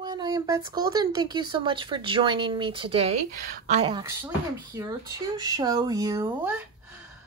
everyone, I am Betz Golden. Thank you so much for joining me today. I actually am here to show you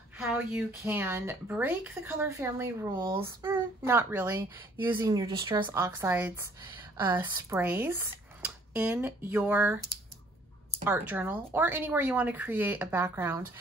how you can break the color family rules, mm, not really, using your Distress Oxides uh, sprays in your art journal or anywhere you want to create a background.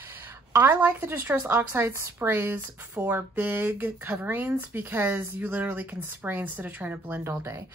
I like the Distress Oxide sprays for big coverings because you literally can spray instead of trying to blend all day.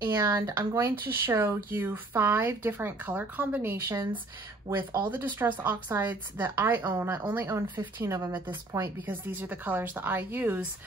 And I'm going to show you five different color combinations with all the Distress Oxides that I own. I only own 15 of them at this point because these are the colors that I use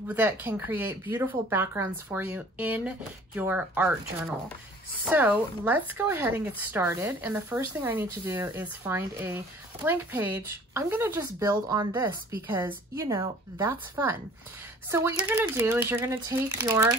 that can create beautiful backgrounds for you in your art journal. So let's go ahead and get started. And the first thing I need to do is find a blank page. I'm gonna just build on this because, you know, that's fun. So what you're gonna do is you're gonna take your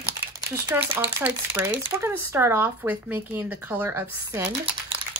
Distress Oxide sprays. We're gonna start off with making the color of Sin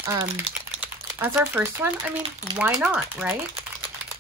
um, as our first one. I mean, why not, right?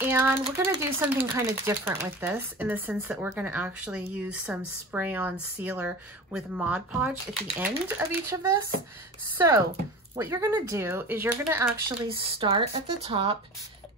And we're gonna do something kind of different with this in the sense that we're gonna actually use some spray-on sealer with Mod Podge at the end of each of this. So what you're gonna do is you're gonna actually start at the top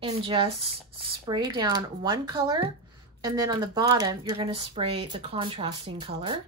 and just spray down one color. And then on the bottom, you're gonna spray the contrasting color.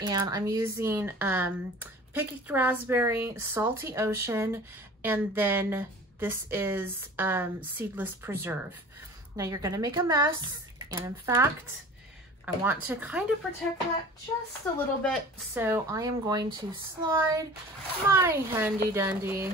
And I'm using um, Picked Raspberry, Salty Ocean, and then this is um, Seedless Preserve. Now you're gonna make a mess, and in fact, I want to kind of protect that just a little bit, so I am going to slide my handy dandy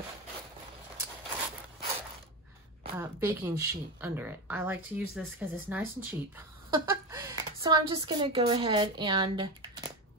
uh, baking sheet under it. I like to use this because it's nice and cheap. so I'm just gonna go ahead and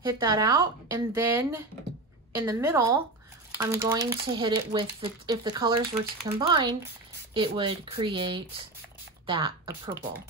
hit that out, and then in the middle, I'm going to hit it with, the, if the colors were to combine, it would create that, a purple.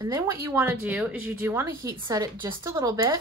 And then what you wanna do is you do wanna heat set it just a little bit.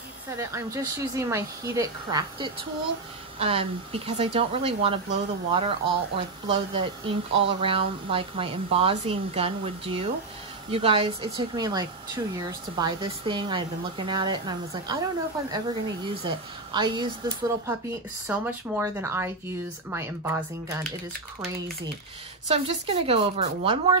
Heat set it, I'm just using my Heat It Craft It tool um, because I don't really wanna blow the water all or blow the ink all around like my embossing gun would do. You guys, it took me like two years to buy this thing. I had been looking at it and I was like, I don't know if I'm ever going to use it. I use this little puppy so much more than I use my embossing gun. It is crazy. So I'm just going to go over it one more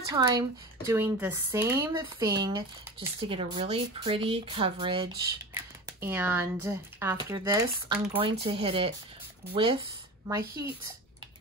time, doing the same thing just to get a really pretty coverage. And after this, I'm going to hit it with my heat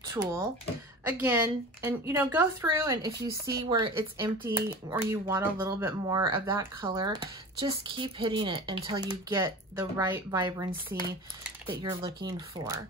tool again, and you know, go through and if you see where it's empty or you want a little bit more of that color, just keep hitting it until you get the right vibrancy that you're looking for.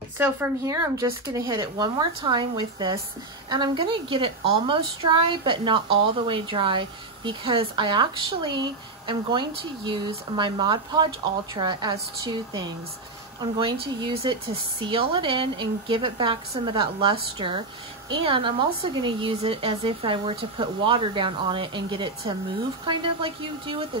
So from here, I'm just gonna hit it one more time with this and I'm gonna get it almost dry, but not all the way dry because I actually am going to use my Mod Podge Ultra as two things. I'm going to use it to seal it in and give it back some of that luster. And I'm also going to use it as if I were to put water down on it and get it to move kind of like you do with the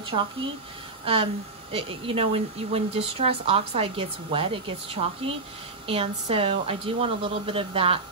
chalky. Um, it, you know, when, when Distress Oxide gets wet, it gets chalky. And so I do want a little bit of that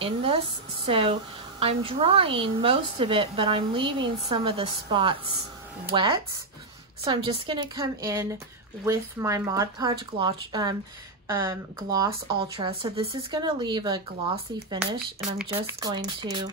in this. So I'm drying most of it, but I'm leaving some of the spots wet. So I'm just going to come in with my Mod Podge Gloss, um, um, Gloss Ultra. So this is going to leave a glossy finish, and I'm just going to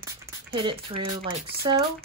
hit it through like so.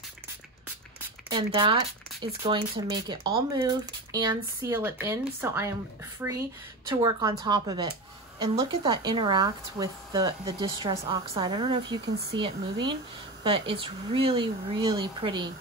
And that is going to make it all move and seal it in so I am free to work on top of it. And look at that interact with the, the Distress Oxide. I don't know if you can see it moving, but it's really, really pretty.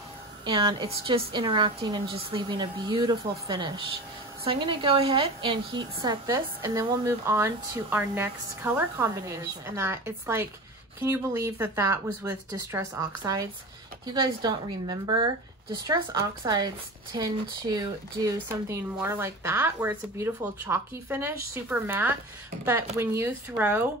And it's just interacting and just leaving a beautiful finish. So I'm gonna go ahead and heat set this and then we'll move on to our next color combination. And that it's like, can you believe that that was with Distress Oxides? If you guys don't remember, Distress Oxides tend to do something more like that, where it's a beautiful chalky finish, super matte. But when you throw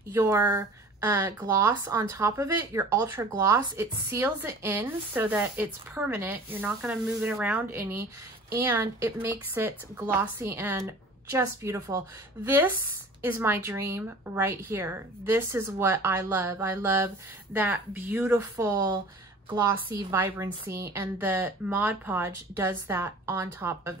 your uh, gloss on top of it, your ultra gloss, it seals it in so that it's permanent. You're not gonna move it around any and it makes it glossy and just beautiful. This is my dream right here. This is what I love. I love that beautiful glossy vibrancy and the Mod Podge does that on top of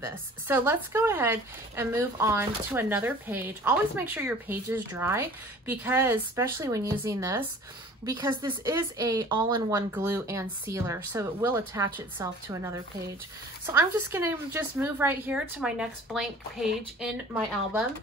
this. So let's go ahead and move on to another page. Always make sure your page is dry because especially when using this, because this is a all-in-one glue and sealer, so it will attach itself to another page. So I'm just gonna just move right here to my next blank page in my album.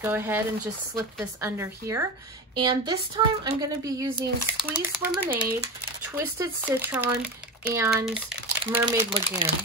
Go ahead and just slip this under here. And this time I'm gonna be using Squeeze Lemonade Twisted Citron, and Mermaid Lagoon.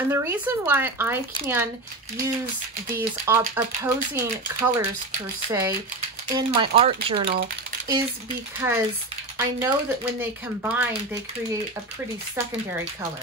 And the reason why I can use these op opposing colors per se in my art journal is because I know that when they combine, they create a pretty secondary color.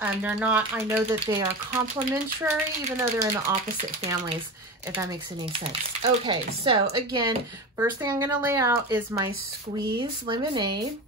Um, they're not, I know that they are complementary, even though they're in the opposite families, if that makes any sense. Okay, so again, first thing I'm gonna lay out is my Squeeze Lemonade.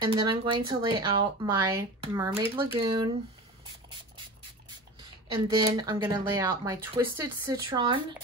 And then I'm going to lay out my Mermaid Lagoon. And then I'm gonna lay out my Twisted Citron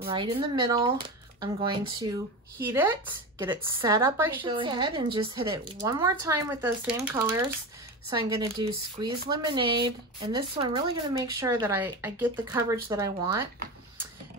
right in the middle. I'm going to heat it, get it set up, I should go ahead and just hit it one more time with those same colors. So I'm gonna do Squeeze Lemonade. And this one, I'm really gonna make sure that I, I get the coverage that I want.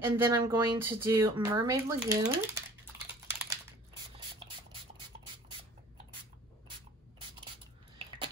And then I'm going to do Mermaid Lagoon.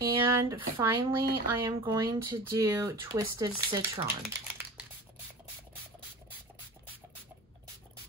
And finally, I am going to do Twisted Citron.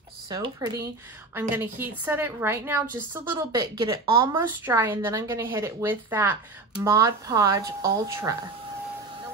So pretty. I'm going to heat set it right now just a little bit, get it almost dry, and then I'm going to hit it with that Mod Podge Ultra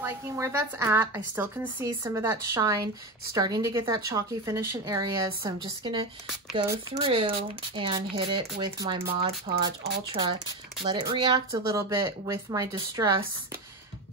liking where that's at. I still can see some of that shine starting to get that chalky finish in areas. So I'm just going to go through and hit it with my Mod Podge Ultra. Let it react a little bit with my Distress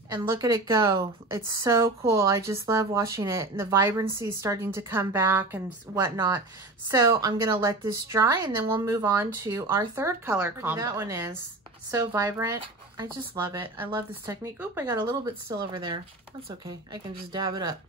and look at it go. It's so cool. I just love watching it. And the vibrancy is starting to come back and whatnot. So I'm going to let this dry and then we'll move on to our third color combo. That one is so vibrant. I just love it. I love this technique. Oop, I got a little bit still over there. That's okay. I can just dab it up.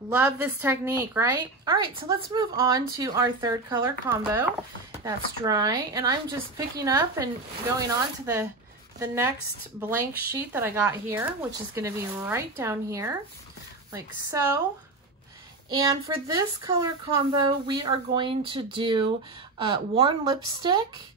Love this technique, right? All right, so let's move on to our third color combo. That's dry. And I'm just picking up and going on to the, the next blank sheet that I got here, which is gonna be right down here, like so. And for this color combo, we are going to do uh, Worn Lipstick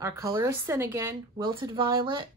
our color of sin again, Wilted Violet,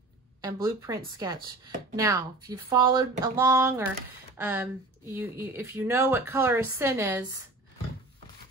and Blueprint Sketch. Now, if you followed along or um, you, you, if you know what color of sin is,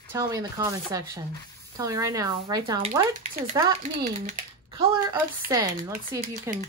tell me in the comment section. Tell me right now, write down, what does that mean? Color of sin. Let's see if you can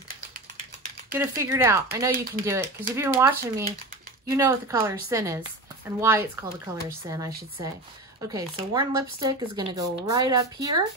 get it figured out. I know you can do it because if you've been watching me, you know what the color of sin is and why it's called the color of sin, I should say. Okay, so Worn Lipstick is going to go right up here.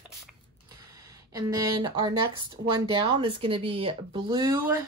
And then our next one down is going to be blue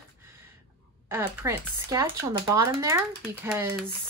uh, print sketch on the bottom there because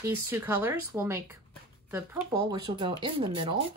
these two colors will make the purple, which will go in the middle.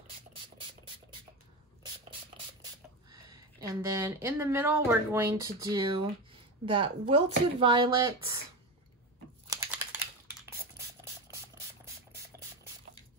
And then in the middle, we're going to do that wilted violet.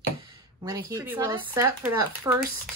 I'm going to heat well set for that first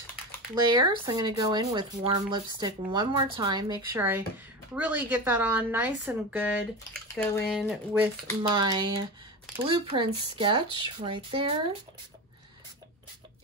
layers. I'm going to go in with Worn Lipstick one more time. Make sure I really get that on nice and good. Go in with my blueprint sketch right there.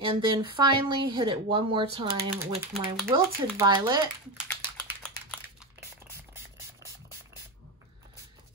And then finally hit it one more time with my Wilted Violet.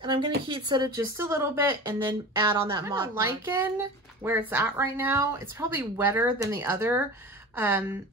And I'm going to heat set it just a little bit and then add on that Mod Lichen where it's at right now. It's probably wetter than the other um,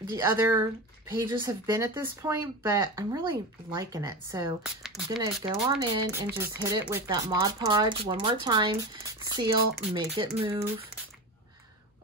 the other pages have been at this point, but I'm really liking it. So I'm going to go on in and just hit it with that Mod Podge one more time. Seal, make it move.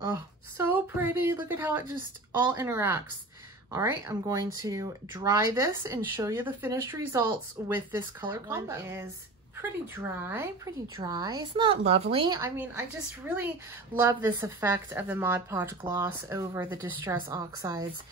Oh, so pretty. Look at how it just all interacts. All right, I'm going to dry this and show you the finished results with this color combo. One is pretty dry, pretty dry. It's not lovely. I mean, I just really love this effect of the Mod Podge gloss over the Distress Oxides.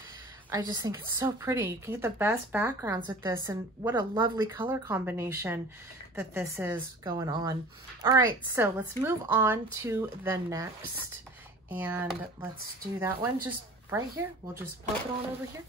I just think it's so pretty. You can get the best backgrounds with this and what a lovely color combination that this is going on. All right, so let's move on to the next and let's do that one just right here. We'll just pop it on over here.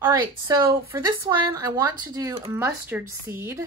All right, so for this one, I want to do mustard seed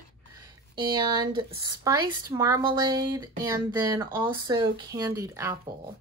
and spiced marmalade and then also candied apple.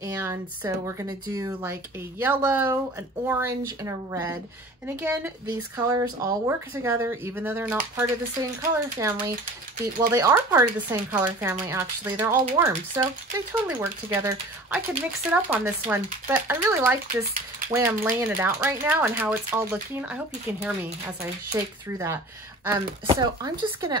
And so we're gonna do like a yellow, an orange, and a red. And again, these colors all work together, even though they're not part of the same color family. The, well, they are part of the same color family, actually. They're all warm, so they totally work together. I could mix it up on this one, but I really like this way I'm laying it out right now and how it's all looking. I hope you can hear me as I shake through that. Um, so I'm just gonna,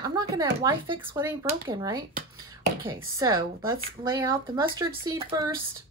I'm not gonna, why fix what ain't broken, right? Okay, so let's lay out the mustard seed first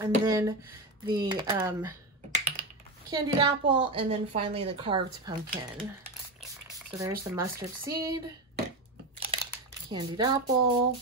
and then the um, candied apple, and then finally the carved pumpkin. So there's the mustard seed, candied apple,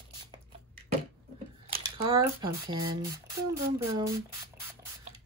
carved pumpkin, boom, boom, boom.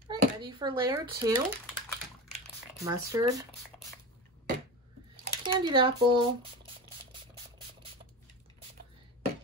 All right, ready for layer two. Mustard, candied apple,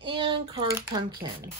and carved pumpkin.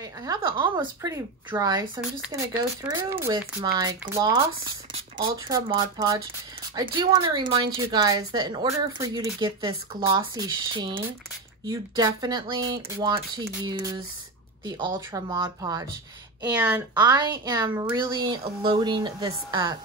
Right, I have it almost pretty dry, so I'm just going to go through with my Gloss Ultra Mod Podge. I do want to remind you guys that in order for you to get this glossy sheen, you definitely want to use the Ultra Mod Podge. And I am really loading this up.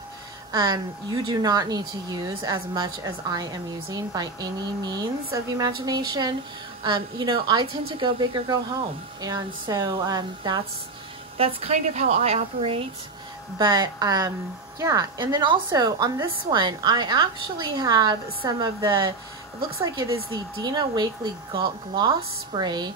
Um, you do not need to use as much as I am using by any means of imagination um, you know, I tend to go big or go home. And so um, that's, that's kind of how I operate. But um, yeah, and then also on this one, I actually have some of the, it looks like it is the Dina Wakley Gloss Spray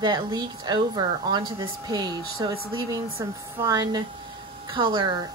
that leaked over onto this page. So it's leaving some fun color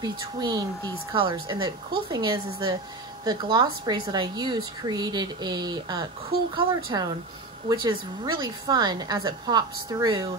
between these colors. And the cool thing is, is the, the gloss sprays that I used created a uh, cool color tone which is really fun as it pops through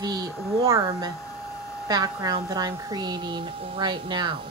the warm background that I'm creating right now.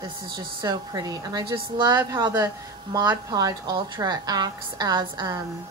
This is just so pretty. And I just love how the Mod Podge Ultra acts as um,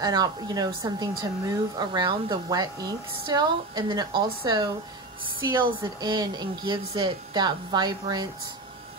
an you know, something to move around the wet ink still. And then it also seals it in and gives it that vibrant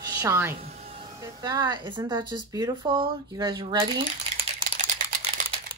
shine at that. Isn't that just beautiful? You guys ready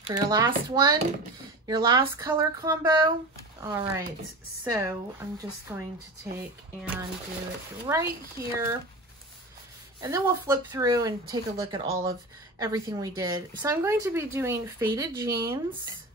for your last one? Your last color combo? All right, so I'm just going to take and do it right here. And then we'll flip through and take a look at all of everything we did. So I'm going to be doing Faded Jeans,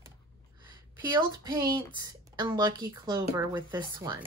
Peeled Paint, and Lucky Clover with this one.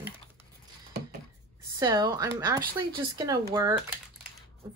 So I'm actually just gonna work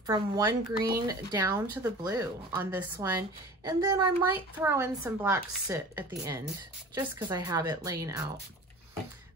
from one green down to the blue on this one. And then I might throw in some black soot at the end, just because I have it laying out.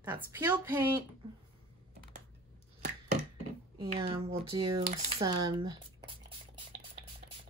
That's peel paint. And we'll do some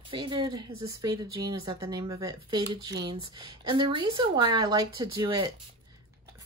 faded, is this faded jean? Is that the name of it? Faded jeans. And the reason why I like to do it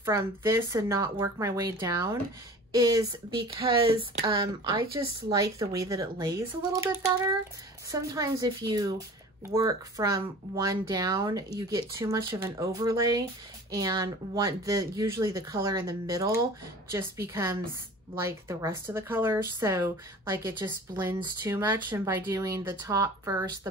from this and not work my way down is because um, I just like the way that it lays a little bit better. Sometimes if you work from one down, you get too much of an overlay and one the usually the color in the middle just becomes like the rest of the colors. So like it just blends too much. And by doing the top first, the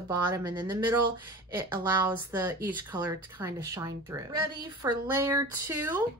bottom, and then the middle, it allows the each color to kind of shine through. Ready for layer two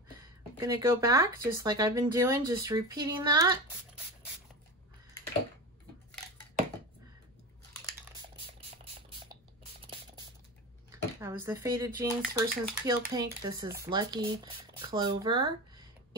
I'm gonna go back just like I've been doing, just repeating that. That was the Faded Jeans. One's Peel Paint. This is Lucky Clover.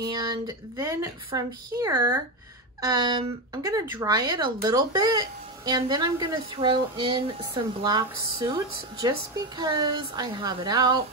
And then from here, um, I'm gonna dry it a little bit and then I'm gonna throw in some black soot just because I have it out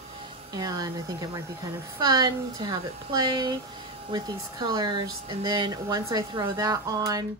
and I think it might be kind of fun to have it play with these colors. And then once I throw that on,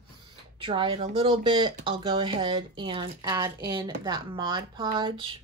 dry it a little bit, I'll go ahead and add in that Mod Podge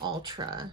Ultra.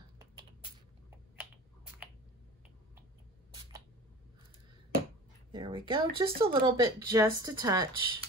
There we go, just a little bit, just a touch.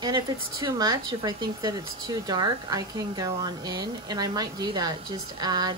And if it's too much, if I think that it's too dark, I can go on in and I might do that. Just add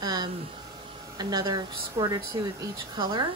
um, another squirt or two of each color.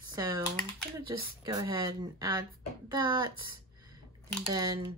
So I'm gonna just go ahead and add that and then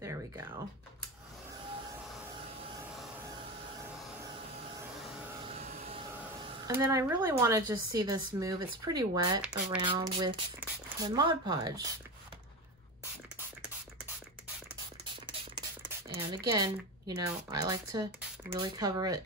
There we go. And then I really want to just see this move. It's pretty wet around with the Mod Podge. And again, you know, I like to really cover it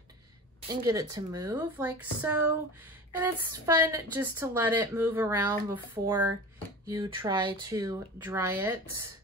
and get it to move like so. And it's fun just to let it move around before you try to dry it.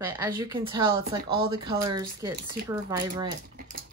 But as you can tell, it's like all the colors get super vibrant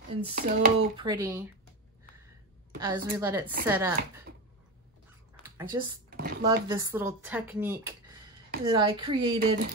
and so pretty as we let it set up. I just love this little technique that I created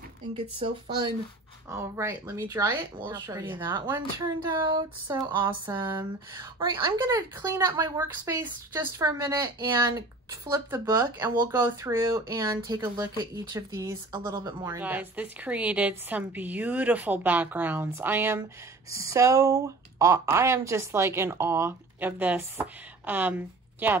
and gets so fun. All right, let me dry it. We'll How show you. That one turned out so awesome. All right, I'm gonna clean up my workspace just for a minute and flip the book and we'll go through and take a look at each of these a little bit more. Guys, this created some beautiful backgrounds. I am so, I am just like in awe of this. Um, yeah,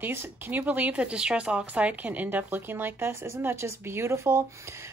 these, can you believe that Distress Oxide can end up looking like this? Isn't that just beautiful?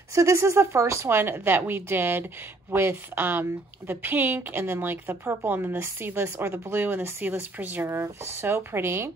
So this is the first one that we did with um, the pink and then like the purple and then the seedless or the blue and the seedless preserve. So pretty.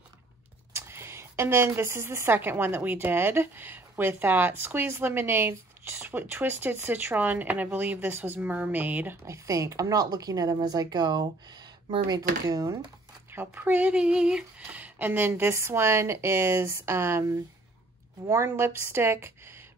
And then this is the second one that we did with that squeezed lemonade, tw twisted citron, and I believe this was mermaid, I think. I'm not looking at them as I go. Mermaid Lagoon. How pretty. And then this one is um, Worn Lipstick,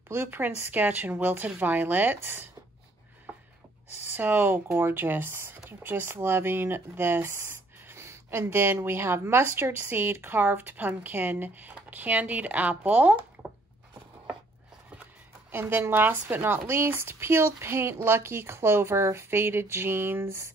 Blueprint Sketch, and Wilted Violet. So gorgeous. just loving this. And then we have Mustard Seed, Carved Pumpkin, Candied Apple. And then last but not least, Peeled Paint, Lucky Clover, Faded Jeans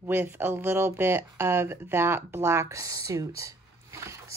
with a little bit of that black soot.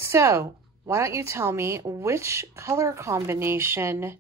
So why don't you tell me which color combination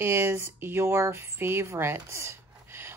is your favorite?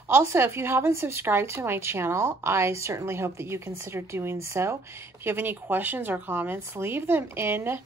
Also, if you haven't subscribed to my channel, I certainly hope that you consider doing so. If you have any questions or comments, leave them in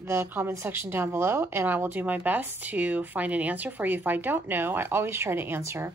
the comment section down below, and I will do my best to find an answer for you. If I don't know, I always try to answer.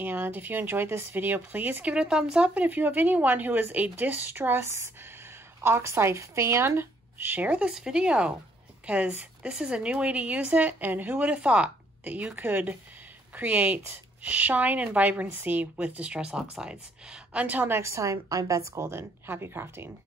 And if you enjoyed this video, please give it a thumbs up. And if you have anyone who is a Distress Oxide fan, share this video because this is a new way to use it. And who would have thought that you could create shine and vibrancy with Distress Oxides. Until next time, I'm Betz Golden. Happy crafting.